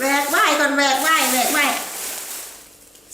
แหวกไหวก่อนแหวกไหวแหวกไหว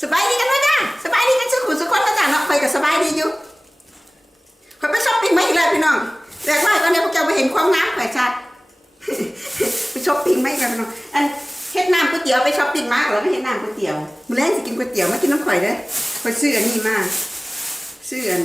สบายดีกันไหมจ้าสบายดีกันสุขุมสุขคนนะจ้าเนาะไปกับสบายดีอยู่ขอยไปช้อปปิ้งมาอีกแล้วพี่น้องแหวกไหวก่อนเนี่ยพวกเจ้าไปเห็นความงามข่อยชัดไปช้อปปิ้งมาอีกแล้วพี่น้องอันเฮ็ดน้ำก๋วยเตี๋ยวไปช้อปปิ้งมาแล้วไปเฮ็ดน้ำก๋วยเตี๋ยวมื้อแรกสิกินก๋วยเตี๋ยวไมากินน้ำข่อยเด้อข่อยซื้ออันนี้มาซื้ออัน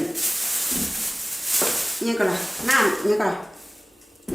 นี่ก็ล่ะน้ำนี่ก็ล่ะ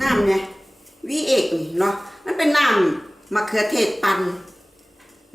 น้ำเนี่ยวีเอกนี่เนาะมันเป็นน้ำ มะเขือเทศปั่น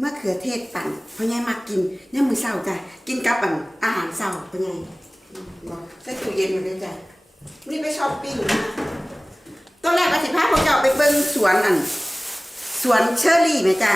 มะเขือเทศปั่นเพราะไงมากินเนี่ยมือเช้าจ้ะกินกับอันอาหารเช้าเพราะไงบอกใส่ตู้เย็นมาเลยจ้ะนี่ไปช้อปปิ้งมาตอนแรกว่าสิพาพวกเจ้าไปเบิ่งสวนอันสวนเชอร์รี่ไหมจ้า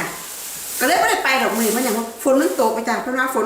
ก็เลยไม่ได้ไปดอกมือมันอย่างว่าฝนมันตกไปจ้าเพราะว่าฝน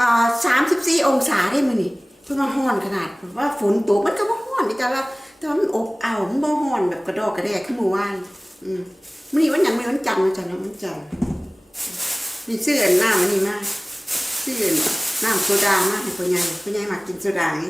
อ่าสามสิบสี่องศาได้มือนี่เพิ่นมาห้อนขนาดว่าฝนตกมันก็บ่ห้อนนี่จ้าว่าแต่ว่ามันอบอ้าวมันบ่ห้อนแบบกระดอกกระแดกขึ้นเมื่อวานอืม มื้อนี้วันหยังไมื้อวันจันทร์นะจ้ะเนาะวันจันทร์นี่ซื้ออันน้ำอันนี้มาซื้ออันน้ำโซดามาให้พ่อใหญ่พ่อใหญ่มากินโซดาไง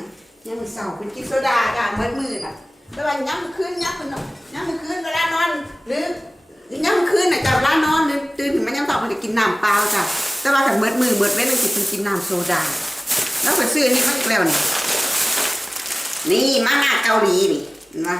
ยังมื้อเช้าเพิ่นกินโซดาจ้ามื้อมื้อน่ะแต่ว่าย้ำมื้อคืนย้ำมื้อย้ำมื้อคืนเวลานอน หรือย้ำคืนน่ะจ้ะเวลานนอนหรือตื่นขึ้นมาย้ำต่อมันจะกินน้ำเปล่าจ้ะแต่ว่าถ้าเบิดมือเบิดเว้นมันสิเป็นกินน้ำโซดา แล้วไปซื้อนนี้มาอีกแล้วนี่นี่มาหน้าเกาหลีนี่เห็นปะ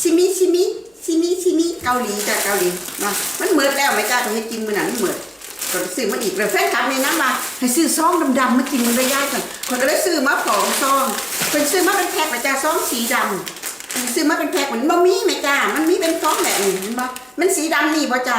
ชิมิชิมิ ชิมิชิมิเกาหลีจ้ะเกาหลีเนาะมันเมิดแล้วไหมจ้ะที่ให้กินมื้อนั้นมันเมิดก็ซื้อมาอีกแล้วแฟนคลับในนั้นมาให้ซื้อซองดำๆมากินมันระยะกันคนก็เลยซื้อมาสองซองเป็นซื้อมาเป็นแพ็คมาจ้ะซองสีดำซื้อมาเป็นแพ็คเหมือนบะหมี่ไหมจ้ามันมีเป็นซองแบบนี้เห็นปะมันสีดำนี่บ่จ้า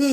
นี่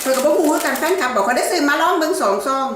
เพิ่นก็บ่ฮู้คือกันแฟนคลับบอกเขาได้ซื้อมาลองเบิ่งสองซอง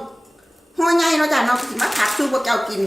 ห่อใหญ่เนาะจ้าเนาะสิมาผัดสู่พวกเจ้ากิน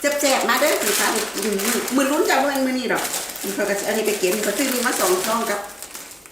แซ่บๆมาเด้อสิค่ะกินมื้อลุ้นจ้ามื้อมื้อนี้ดอก นก็สิเอาอันนี้ไปเก็บเขาซื้อนี่มาสองซองกับ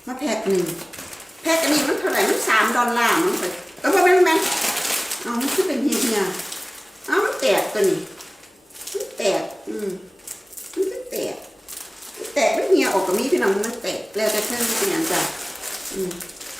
มาแพ็คหนึ่งแพ็คอันนี้มันเท่าไหร่มัน3ดอลลาร์มันไปเออบ่แม่แม่เอามันคือเป็นเฮียๆเอามันแตกตัวนี้มันแตกอืมมันก็แตกแตกไม่เหี่ยออกกับมีพี่น้องมันแตกแล้วแต่เธอเป็นอย่างจ้ะอืม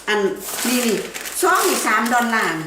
อันนี่นี่ช่องนี่สามดอลลาร์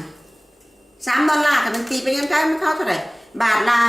สามดอลลาร์กับมันตีเป็นเงินไทยมันเท่าเท่าไหร่บาทละ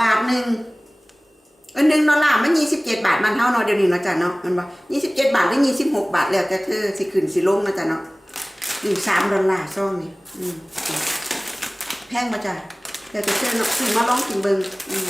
บาทหนึ่ง เออหนึ่งดอลลาร์มันยี่สิบเจ็ดบาทมันเท่าเนาะเดี๋ยวนี้เนาะจ้ะเนาะมันบอกยี่สิบเจ็ดบาทหรือยี่สิบหกบาทแล้วแต่เธอสิขึ้นสิลงนาะจ้ะเนาะนี่สามดอลลาร์ช่องนี่อืมแพงมาจ้ะแล้วแต่เธอเนาะซื้อมาลองกินเบิ่งอืม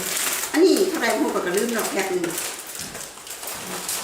อันนี้เท่าไรพูดกับลืมหรอกแบบนี้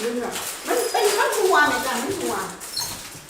ลืมหรอมันเป็นมันหัวไหมจ๊ะมันหัว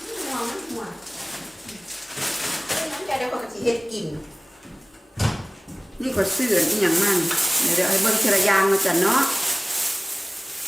มันหัวมันหัวเป็นน้ำใจเดี๋ยวก็สิเฮ็ดกิน นี่ก็ซื้อนนี้อย่างมันเดี๋ยวเดี๋ยวให้เบิ่งทีละอยางมาจ้ะเนาะ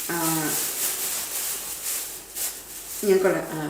อ่ายังก็ละอ่า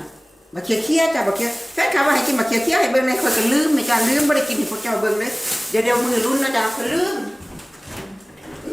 บะเคียเคียจ้ะบะเคียแฟนคลับว่าให้กินบะเคียเคียให้เบิ่งในคนก็ลืมไหมจ้ะลืมบ่ได้กินให้พวกเจ้าเบิ่งเลยเดี๋ยวเดี๋ยวมือรุ่นนะจ๊ะเขาลืม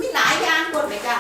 มีหลายอย่างกดเลยจ้ะ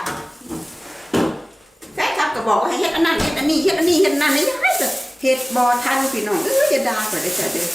แฟนคลับก็บอกว่าให้เฮ็ดอันนั้นเฮ็ดอันนี้เฮ็ดอันนี้เฮ็ดอันนั้นนี่ให้เฮ็ดบ่ทันพี่น้องเอ้ยอย่าด่าข่อยเลยจ้ะเด้อ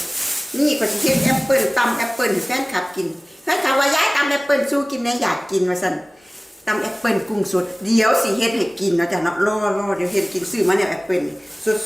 นี่ก็สิเฮ็ดแอปเปิ้ลตำแอปเปิ้ลให้แฟนคลับกิน แฟนคลับว่าย้ายตำแอปเปิลสู้กินแน่อยากกินว่าซั่นตำแอปเปิลกุ้งสดเดี๋ยวสิเฮ็ดให้กินเนาะจ้ะเนาะรอรอเดี๋ยวเฮ็ดกินซื้อมาเนี่ยแอปเปิล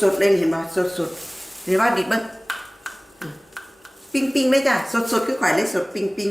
สดๆเลยเห็นบ่สดๆเห็นว่าดิบเบิ่งปิ้งๆเลยจ้ะสดๆคือข่อยเลยสดปิ้ง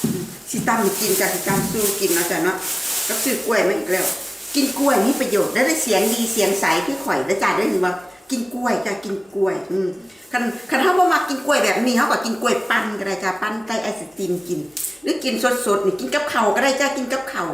ๆสิตำกินจ้ะสิตำสู้กินเนาะจ้ะเนาะก็ซื้อกล้วยมาอีกแล้ว กินกล้วยมีประโยชน์และได้เสียงดีเสียงใสคือข่อยแล้วจ้ะได้ยินว่า กินกล้วยจ้ะกินกล้วย อืมคันคันเฮาบ่มักกินกล้วยแบบนี้เฮาก็กินกล้วยปั้นก็ได้จ้ะปั้นใส่ไอศกรีมกิน หรือกินสดๆนี่กินกับข้าวก็ได้จ้ะกินกับข้าว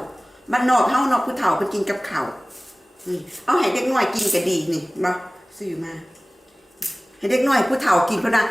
บ้านนอกเฮานอกผู้เฒ่าเพิ่นกินกับข้าวนี่เอาให้เด็กน้อยกินก็ดีนี่บ่ซื้อมา ให้เด็กน้อยผู้เฒ่ากินเพิ่นน่ะ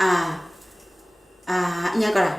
อ่า อ่าอหยังก็ล่ะ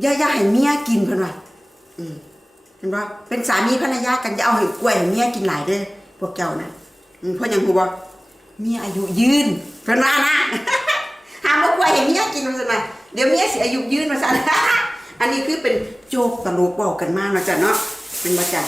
อย่าอย่าให้เมียกินเพิ่นว่าอืมเห็นบ่เป็นสามีภรรยากันอย่าเอาให้กล้วยให้เมียกินหลายเด้อพวกเจ้านะอืมเพราะหยังฮู้บ่ เมียอายุยืนเพิ่นว่านะหามเอากล้วยให้เมียกินว่าซั่นน่ะเดี๋ยวเมียสิอายุยืนว่าซั่นอันนี้คือเป็นโจกตลกเว้ากันมาเนาะจ้ะเนาะเป็นบ่จ้ะ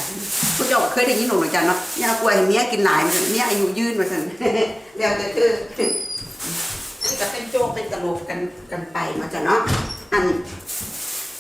พวกเจ้าเคยได้ยินหนูเนาะจ้ะเนาะย่าเอากล้วยให้เมียกินหลายว่าซั่นเมียอายุยืนว่าซั่นแล้วแต่คืออันนี้ก็เป็นโจกเป็นตลกกันกันไปเนาจ้ะเนาะอัน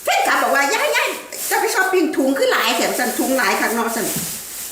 แฟนคลับบอกว่ายายย้ายจะไปชอปปิ้งถุงคือหลายแถมสั่นถุงหลายข้างนอกสั่น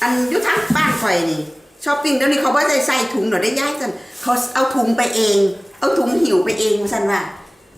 อันยุทางบ้านข่อยนี่ ช้อปปิ้งเดี๋ยวนี้เขาว่าจะใส่ถุงหน่อยได้ย้ายสันเขาเอาถุงไปเอง เอาถุงหิวไปเองสันว่า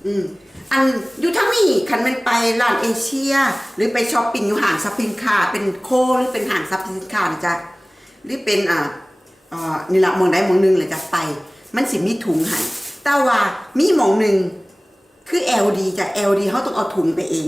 อืมอันอยู่ทั้งนี้คันมันไปร้านเอเชีย หรือไปช้อปปิ้งอยู่ห้างสรรพสินค้าเป็นโคหรือเป็นห้างสรรพสินค้านะจ๊ะหรือเป็นอ่าอ่านี่ละมองใดหมองหนึงเลยจะไป มันสิมีถุงให้แต่ว่ามีมองหนึ่งคือ LD จะ LD เขาต้องเอาถุงไปเอง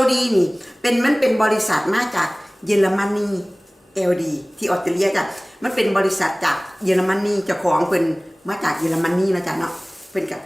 LD นี่เป็นมันเป็นบริษัทมาจากเยอรมนี LD ที่ออสเตรเลียจ้ะมันเป็นบริษัทจากเยอรมนีเจ้าของเป็นมาจากเยอรมนีนะจ๊ะเนาะเป็นกับ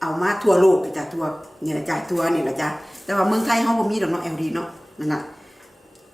เอามาทั่วโลกจ้ะทั่วเนี่ยนะจ้ะทั่วนี่แหละจ้ะแต่ว่าเมืองไทยเขาบ่มีดอกเนาะ LD เนาะนั่นน่ะ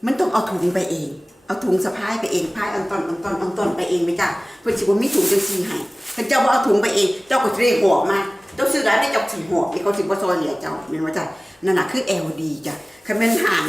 มันต้องเอาถุงไปเอง เอาถุงสะพายไปเองพายอันตอนอันตอนอันตอนไปเองไปจ้ะเพิ่นสิบ่มีถุงจังซี่ให้เพิ่นเจ้าบ่เอาถุงไปเอง เจ้าก็สิได้หอบมาเจ้าซื้อได้ได้เจ้าสิหอบนี่เขาสิบ่ซอยเหลือเจ้าแม่นว่าจ้ะนั่นน่ะคือ LD จ้ะคันแม่นห่าง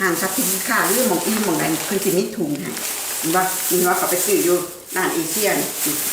ห่างกับสินค้าหรือหมองอีหมองใดเพิ่นสิมีถุงให้เห็นบ่นี่ว่าเขาไปซื้ออยู่ร้านเอเชีย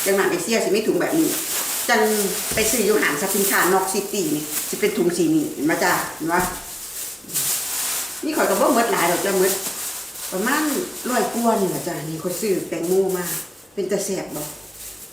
จังร้านเอเชียสิมีถุงแบบนี้จังไปซื้ออยู่ห้างสรรพสินค้านอกซิตี้นี่สิเป็นถุงสีนี้เห็นบ่จ้ะเห็นบ่นี่ข่อยก็บ่หมดหลายดอกจ้ะหมดประมาณร้อยกว่านี่แหละจ้ะนี่ข่อยซื้อแตงโมมาเป็นตะแสบบ่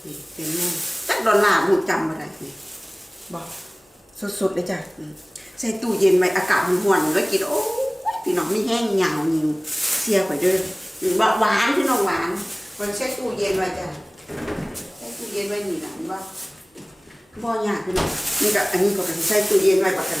นี่แตงโมจักดอลลาร์หมูจำบ่ได้นี่บ่สดๆเลยจ้ะใส่ตู้เย็นไว้อากาศมันร้อนๆแล้วกินโอ้ พี่น้องไมีแห้งยาวนิวเสียข่อยเด้ออืมหวานพี่น้องหวานข่อยใส่ตู้เย็นไว้จ้ะใส่ตู้เย็นไว้นี่น่ะเห็นบ่บ่ยากพี่น้องนี่ก็อันนี้ก็ก็สิใส่ตู้เย็นไว้ประกัน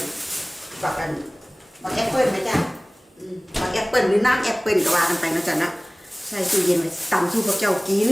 ประกันบักแอปเปิ้ลไหมจ๊ะบักแอปเปิ้ลหรือน้ำแอปเปิ้ลก็ว่ากันไปนะจ๊ะนะใส่ตู้เย็นไว้ตำสู้พวกเจ้ากิน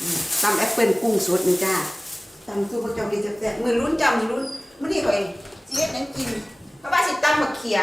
อืมตำแอปเปิ้ลกุ้งสดนี่จ้าตำสู้พวกเจ้ากินแซ่บๆมือลุ้นจ้ามือลุ้นมื้อนี้ข่อยสิเฮ็ดหยังกินเพราะว่าสิตำบักเขีย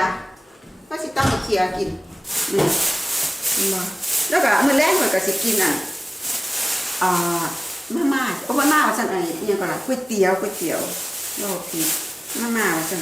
ว่าสิตำบักเขียกินนี่เห็นบ่แล้วก็มื้อแรกข่อยก็สิกินอะอ่ามาม่าโอ้มาม่าว่าซั่นไอ้อิหยังก็ล่ะก๋วยเตี๋ยวก๋วยเตี๋ยวรอผิดมาม่าว่าซั่น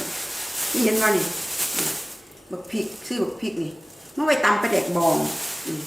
นี่เห็นบ่นี่บักพริกซื้อบักพริกนี่เมื่อไปตำปลาแดกบองอืม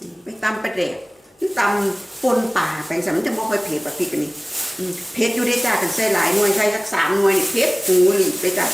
อืมไปตำปลาแดกที่ตำปนป่าแปลงสามมันจะบ่ค่อยเผ็ดบักพริกอันนี้อืมเผ็ดอยู่ได้จ้ากันใส่หลายหน่วยใส่สักสามหน่วยนี่เผ็ดหูหลีไปจ้ะ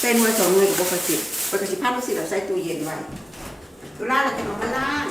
ใส่หน่วยสองหน่วยก็บ่ค่อยเผ็ดไปกระสิพันไปสิเราใส่ตู้เย็นไว้ตุลาเราจะเอามาล้าง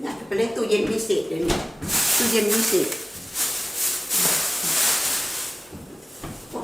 เนี่ยไปเล่นตู้เย็นพิเศษเดี๋ยวนี้ตู้เย็นพิเศษ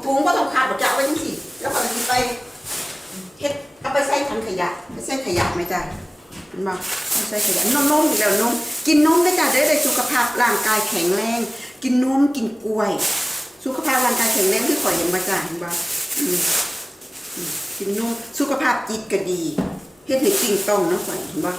ถุงก็ต้องขาดบอกจะเอาไว้จังสิแล้วก็สิไปเฮ็ดเอาไปใส่ถังขยะไปใส่ขยะไหมจ้ะเห็นบ่เอาใส่ขยะนมนมอีกแล้วนมกินนมได้จ้ะได้ได้สุขภาพร่างกายแข็งแรง กินนมกินกล้วย สุขภาพร่างกายแข็งแรงที่ข่อยเห็นมาจ้ะเห็นบ่อืมอืม กินนมสุขภาพจิตก็ดีเฮ็ดให้กิ่งต้องเนาะข่อยเห็นบ่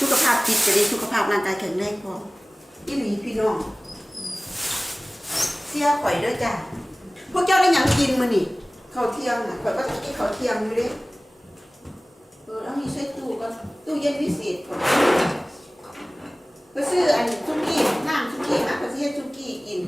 สุขภาพจิตก็ดีสุขภาพร่างกายแข็งแรงพออีหลีพี่น้องเสียข่อยเด้อจ้ะพวกเจ้าได้หยังกินมื้อนี่ข้าวเที่ยงอะข่อยก็จะกินข้าวเที่ยงอยู่เด้เออแล้วมีใส่ตู้ก่อนตู้เย็นพิเศษก่อนไปซื้ออันซุกี้น้ำซุกี้นะไปซื้อซุกี้กิน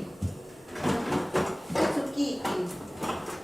ซื้อซุกี้กิน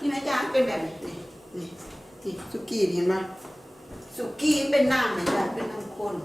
นี่แม่จ้าเป็นแบบนี้นี่นี่นี่ซุกี้เห็ นไหมซุกี้เป็นน้ำไหมจ้าเป็นน้ำข้น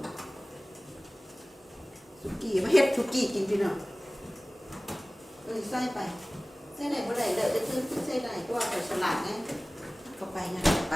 ซุกี้มาเฮ็ดซุกี้กินพี่น้องเออใส่ไปใส่ไหนบ่ได้เลยจะซื้อใส่ได้ตัวไปฉลาดไงเข้าไปนะไป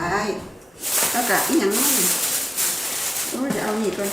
แล้วก็อีหยังน้อยโอ้ยเดี๋ยวเอานี่ก่อน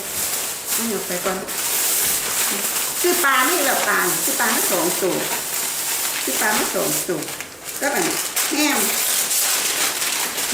เอานี่ออกไปก่อนซื้อปลานี่แหละปลาซื้อปลามาสองตัวซื้อปลามาสองตัวก็แบบแห้ม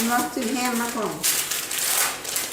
เนาซื้อแห้มมาก่อน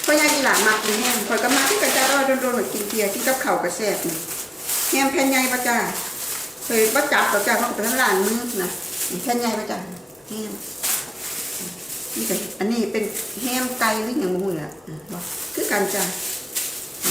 เพราะยายอีหลามากินแห้มคอยก็มาที่กระจายรอยโดนๆมากินเพียกินกับเข่ากระแซบนี่แห้มแผ่นใหญ่ปะจ้าเคยประจับประจับเขาก็ไปทั้งร้านมือนะแค่นไงประจับแฮมนี่ก็อันนี้เป็นแฮมไก่หรืออย่างมืออะอะคือกันจ้ะ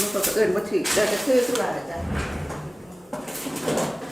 มันก็เอิญว่าถือเดินจะคือทุกอย่างจ้ะ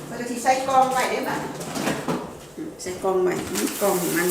มันจะที่ใส่กองไว้ได้ป่ะอืมใส่กองไว้นี่กองของมัน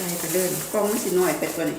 ใส่ไปเดินกล่องมันสิหน้อยไปกว่านี้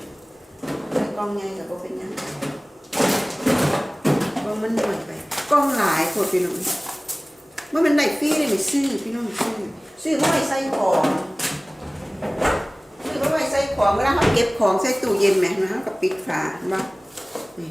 กล่องใหญ่กับเป็นยังกล่องมันหน้อยไปกล่องหลายโคตรพี่น้องเมื่อมันได้ฟรีเลยนี่ซื้อพี่น้องซื้อซื้อไว้ใส่ของซื้อไว้ใส่ของเวลาเขาเก็บของใส่ตู้เย็นไหมนะเขาก็ปิดฝาเห็นบ่นี่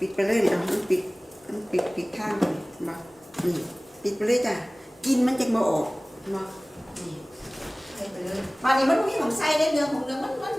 ปิดไปเลยนี่เอามันปิดมันปิดปิดข้างเลยเห็นบ่นี่ปิดไปเลยจ้ะกินมันจะมาออกเห็น บ่นี่ใส่ไปเลยวันนี้มันมีของใส่ได้เนื้อของเนื้อมันมัน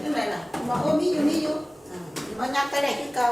เรื่อะไรล่ะบอกโอ้มีอยู่มีอยู่อ่ามันยัดไปได้ที่เก่า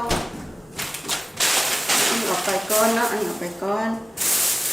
อันออกไปก่อนเนาะอันออกไปก่อน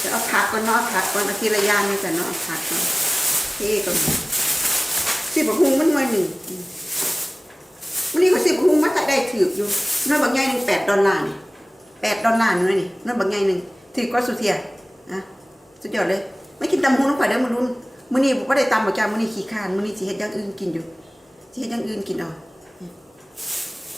จะเอาผักก่อนเนาะผักก่อนเอาทีละยางเนี่แต่เนาะผักก่อนเท่ก่อนสิบกหุงมันหน่หนึ่งมวันนี้ก็สิบกหุงมันจะได้ถืออยู่น้อยบางใหญ่หนึ่งแปดดอลลาร์นี่แปดดอลลาร์นี่นี่นั่นบางไงหนึ่งถือกว่าสุเทียนะสุดยอดเลย ไม่กินตำหูน้องข่อยเด้อมื้อรุ่น มื้อนี้บ่ได้ตำบ่จ้ามื้อนี้ขี้ข้านมื้อนี้สิเฮ็ดอย่างอื่นกินอยู่สิเฮ็ดอย่างอื่นกินเอา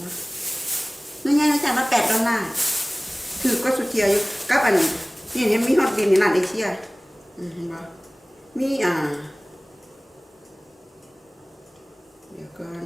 นะนั่นไงนะจ๊ะมาแปดดอลลาร์ถือกว่าสุเทียอยู่กับอันนี้นี่เห็นมีฮอตบินในร้านเอเชียอืมเห็นบ่มีอ่าเดี๋ยวก่อน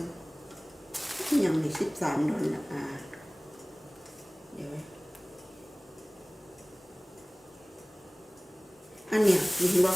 ยังมีสิบสามดอลลาร์อ่าเดี๋ยวไว้อันเนี้ยมีเห็นบ่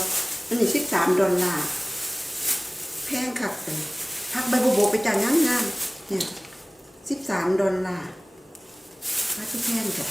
อันนี้สิบสามดอลลาร์แพงคักเลยพักใบบัวบกไปจ่ายงานงานเนี่ยสิบสามดอลลาร์พักที่แพงจ้ะ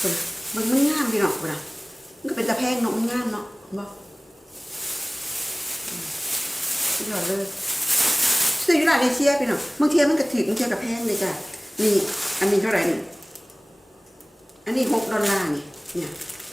คนมันมันงามดีเนาะคนน่ะมันก็เป็นตะแพงเนาะมันงามเนาะบอืมสุดยอดเลยซื้ออยู่ร้านเอเชียพี่น้องบางเทียมันก็ถึงบางเทียกับแพงเลยจ้ะนี่อันนี้เท่าไหร่นี่อันนี้หกดอลลาร์นี่เนี่ย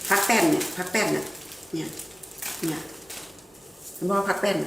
พักแป้นเนี่ยพักแป้นน่ะเนี่ย เนี่ยเห็นบอกพักแป้น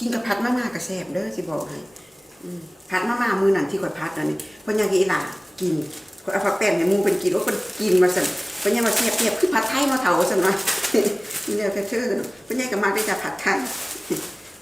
กินกับผัดมาม่ากับแซ่บเด้อสิบอกให้อืมผัดมาม่ามือหนั่นที่ข่อยพัดนั่นนี่เพราะยังกีหลากินข่อยเอาผักแป้นให้หมูเป็นกินว่าคนกินมาสั่นเพราะยังมาแซ่บเทียบคือผัดไทยมาเถาสั่นว่าเนี่ยกเชื่อเพราะยังก็มาได้จากผัดไทย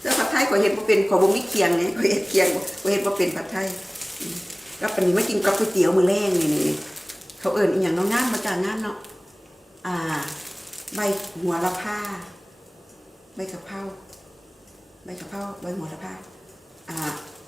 เจ้าผัดไทยก็เห็นว่าเป็นขอบ่มีเคียงเนี่ยก็เห็นเคียงก็เห็นว่าเป็นผัดไทยแล้วปันนี้มากินกับก๋วยเตี๋ยวมื้อแรงนี่นี่เขาเอิ้นอีหยังน้องงานมาจากงานเนาะอ่า ใบหัวละผ้า ใบกะเพราใบกะเพราใบหัวละผ้าอ่า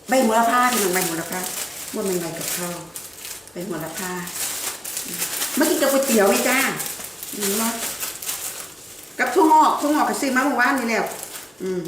ใบหัวละผ้านี่มันใบหัวละผ้าว่ามันใบกะเพราใบหัวละผ้าอืมมากินกับก๋วยเตี๋ยวนี่จ้าอืมเนาะกับทุ่งงอกทุ่งงอกก็ซื้อมาเมื่อวานนี่แล้วอืม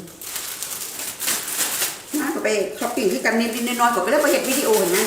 มาก็ไปช้อปปิ้งที่กันนิดๆน้อยๆก็ไปเล่นไปเห็นวิดีโอเห็นไหม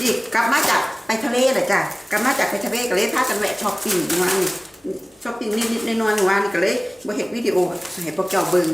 นี่กลับมาจากไปทะเลเหรอจ้ะกลับมาจากไปทะเลก็เลยพากันแวะช้อปปิ้งมานี่ ช้อปปิ้งนิดๆน้อยๆว่านี่ก็เลยบ่เห็นวิดีโอให้พวกเจ้าเบิ่ง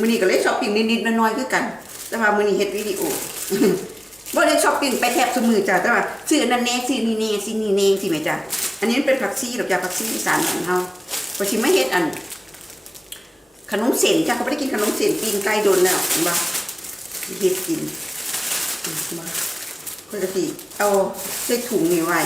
มื้อนี้ก็เลยช้อปปิ้งนิดๆน้อยๆคือกัน แต่ว่ามื้อนี้เฮ็ดวิดีโอบ่ได้ช้อปปิ้งไปแทบทุกมื้อจ้ะแต่ว่าซื้ออันนั้นแน่ซื้อนี่แน่ซื้อนี่แน่สิแม่จ้ะอันนี้เป็นผักชีดอกจ้ะผักชีอีสานบ้านเฮาบ่สิมาเฮ็ดอัน ขนมเส้นจ้ะเขาบ่ได้กินขนมเส้นปิ้งไก่โดนแล้วบ่เฮ็ดกินมาเพื่อสิเอาใส่ถุงนี่ไว้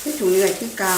ใส่ถุงนี่ไว้คือเกา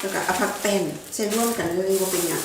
แล้วก็เอาผักแป้นใส่ร่วมกันเลยว่าเป็นหยัง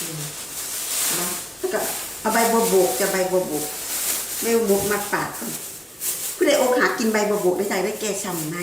อืมนะแล้วก็เอาใบบัวบกจะใบบัวบกใบบัวบกมาปาดก่อนผู้ใดอกหักกินใบบัวบกได้ใจได้แก่ช้ำใน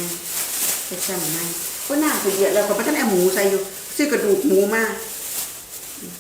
แก่ช้ำในก็น่าจะเยอะแล้วเขาไม่ต้องเอาหมูใส่อยู่ซื้อกระดูกหมูมา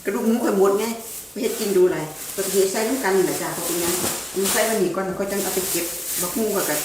กระดูกหมูข่อยหมดไงไปเฮ็ดกินดูไรปกติใส่น้ำกันนี่แหละจ้าเขาเป็นหยังมันใส่วันนี้ก่อนเขาจังเอาไปเก็บบักหมูข่อยก็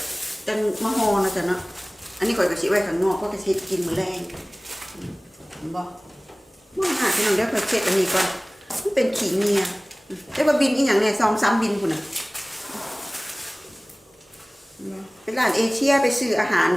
จังมะฮอนะจ๊ะเนาะ อันนี้ข่อยก็สิไว้ข้างนอกเพราะก็สิเฮ็ดกินมือแรงอืมเห็นบ่หาพี่น้องเดี๋ยวข่อยเช็ดอันนี้ก่อนมันเป็นขี้เมียอืมแต่ว่าบินอีหยังเนี่ยสองสามบินพุ่นน่ะเป็นร้านเอเชียไปซื้ออาหาร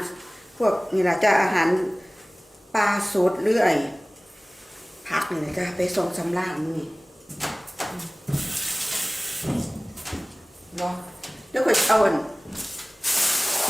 พวกนี่แหละจ้าอาหารปลาสดหรือไอ้พักนี่นะจะไปส่งสำรางนี่เนาะเดี๋ยวข่อยเอาอัน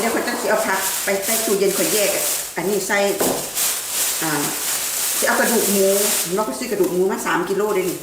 เดี๋ยวข่อยจะสิเอาพักไปใส่ตู้เย็นข่อยแยก อันนี้ใส่อ่าจะเอากระดูกหมูเราก็ซื้อกระดูกหมูมาสามกิโลเด้นี่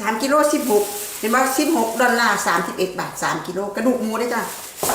สามกิโลสิบหกเห็นว่าสิบหกดอลลาร์สามสิบเอ็ดบาทสามกิโลกระดูกหมูได้จ้ะ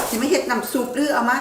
สิไม่เฮ็ดน้ำซุปหรือเอามา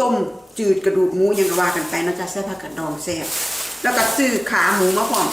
ต้มจืดกระดูกหมูยังกว่ากันไปนะจ๊ะใส่ผักกระดองแซ่บแล้วก็ซื้อขาหมูมาพร้อม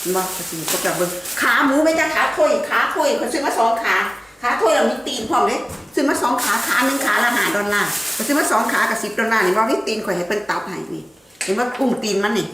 เห็นบ่ก็สิก็จะเบิ่งขาหมูไม่จ้ะขาถ้วยขาถ้วยเขาซื้อมาสองขา ขาถ้วยเรามีตีนพร้อมเด้ซื้อมาสองขาขาหนึ่งขาละห้าดอลลาร์ก็ซื้อมาสองขากับสิบดอลลาร์นี่บ่มีตีนข่อยให้เพิ่นตับให้นี่เห็นว่าอุ้งตีนมันนี่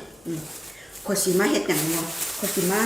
ข่อยสิมาเฮ็ดหยังนี้บ่ข่อยสิมา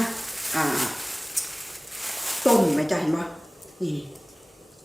อ่าต้มไหมจ้ะเห็นบ่นี่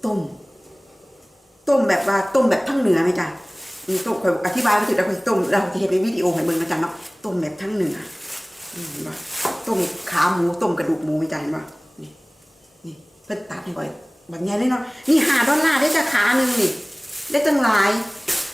ต้ม ต้มแบบว่าต้มแบบทั้งเหนือไหมจ๊ะอืมต้มข่อยอธิบายไปถึงแล้วข่อยต้มเราจะเห็นในวิดีโอให้เบิ่งนะจ๊ะเนาะต้มแบบทั้งเหนืออืมเห็นบ่ต้มขาหมูต้มกระดูกหมูไหมจ๊ะเห็นบ่นี่นี่ เพิ่นตัดให้ไว้แบบนี้เลยเนาะนี่หาดอลลาร์ได้จ้ะขาหนึ่งนี่ได้ตั้งหลาย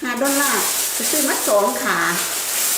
หาดอลลาร์ไปซื้อมาสองขา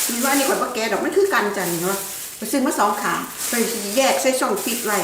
มีว่านนี้ข่อยบ่แกดอกมันคือกันจันเนาะไปซื้อมาสองขาไปแยกใส่ช่องฟิตไว้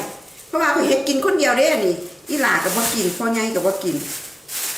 เพราะว่าข่อยเฮ็ดกินคนเดียวเด้นนี้อีหลาก็บ่กินพ่อใหญ่ก็บ่กิน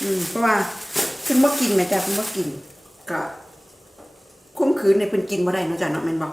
อืมเพราะว่าเพิ่นบ่กินแม่จ้ะเพิ่นบ่กินก็ข่มขืนในเพิ่นกินบ่ได้เนาะจ้ะเนาะแม่นบ่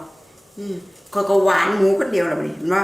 อืมก็ก็หวานหมูคนเดียวล่ะบัดนี้เห็นบ่อืม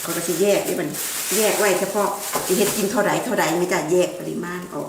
เขาก็สิแยกได้บัดนี้แยกไว้เฉพาะสิเฮ็ดกินเท่าใดเท่าใดแม่จ้ะแยกปริมาณออก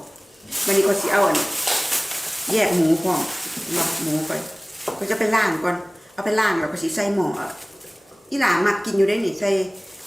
วันนี้ก็สิเอาอันแยกหมูพร้อมเนาะหมูก่อนก็จะไปล่างก่อนเอาไปล่างแล้วก็สิใส่หม้ออะอีหลามักกินอยู่ได้นี่ใส่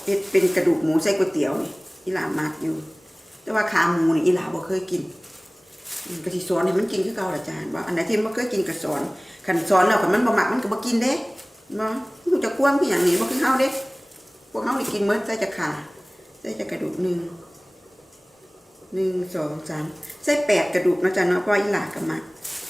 เป็นเป็นกระดูกหมูใส่ก๋วยเตี๋ยวนี่อีหลามักอยู่ แต่ว่าขาหมูนี่อีหลาบ่เคยกินก็สิสอนให้มันกินคือเก่าล่ะจานว่าอันไหนที่มันเคยกินก็สอนคันสอนแล้วคันมันบ่มักมันก็บ่กินเด้บ่มันจะกวางคือหยังนี่บ่คือเฮาเด้ วกเฮานี่กินหมดใส่จะขาใส่จะกระดูกหนึ่งหนึ่งสองสามใส่แปดกระดูกนะจ๊ะเนาะเพราะว่าอีหลากับมา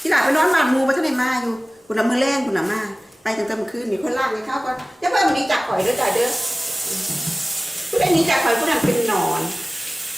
อีหลาไปนอนบ้านมูมาท่านไหนมาอยู่คุณน่ะมือแรงคุณน่ะมาไปตั้งแต่เมื่อคืนนี่คนล่างให้ข้าวก่อนอย่าเพิ่มนี้จากข่อยเด้อจ้ะเด้อผู้ใดนี้จากข่อยผู้นั้นเป็นหนอน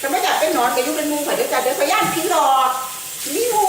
ก็ไม่อยากเป็นหนอนก็อยู่เป็นมูข่อยเด้อจ้ะเด้อข่อยย่านผีหลอกมีมู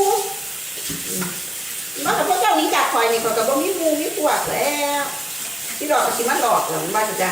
อืมากพวกเจ้านี้จากข่อยนี่ข่อยก็บ่มีมูมีพวกแล้วผีหลอกก็สิมาหลอกแล้วมันว่าจ้ะ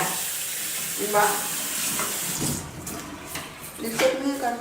จ้ะมันว่าเดี๋ยวเช็ดมือก่อน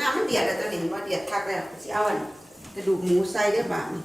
น้ำมันเดือดแล้วตอนนี้ว่าเดือดคักแล้วสิเอาอันกระดูกหมูใส่เรียบบาทนี่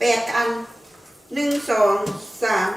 แปดอันหนึ่งสองสาม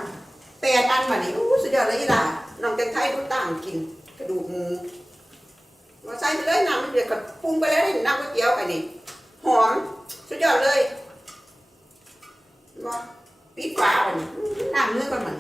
แปดอันมานี่โอ้สุดยอดเลยอีหล่ะน้องแตงไทยผู้ต่างกิน กระดูกหมูว่าใส่ไปเลยน้ำมันเดือดก็ปรุงไปแล้วนี่น้ำก๋วยเตี๋ยวกันนี่หอมสุดยอดเลยว่าปิดฝาอันนี้น้ำเนื้อก่อนมัน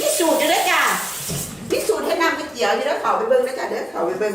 นี่สูตรอยู่แล้วจ้าพิสูจน์ให้น้ำก๋วยเตี๋ยวอยู่แล้วเขาไปเบิ้งนะจ๊ะเด้อเขาไปเบิ้ง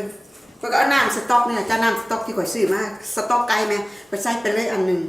ก็เอาน้ำสต๊อกเนี่ยจ้าน้ำสต๊อกที่ข่อยซื้อมาสต๊อกไก่ไหมไปใส่ไปเลยอันหนึ่ง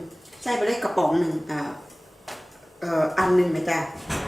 ใส่ไปเลยกระป๋องหนึ่งอ่าเอ่ออันหนึ่งไหมจ้า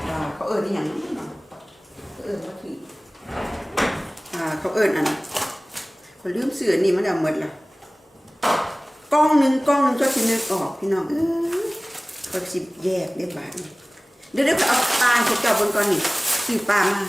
อ่าเขาเอิญนี่อย่างนี้เนาะเขาเอิญว่าถืออ่าเขาเอิญอันเขาลืมเสือนี่มันเอาหมดละกล้องหนึ่งกล้องหนึ่งก็สินึกออกพี่น้องเออเขาสิแยกได้บาท เดี๋ยวเดี๋ยวเอาปลาให้เจ้าบนก่อนนี่ซื้อปลามา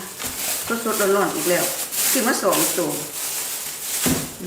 ก็สดร้อนๆอีกแล้วซื้อมาสองตัว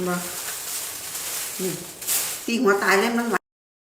มานี่ตีหัวตายเลยมันหวาน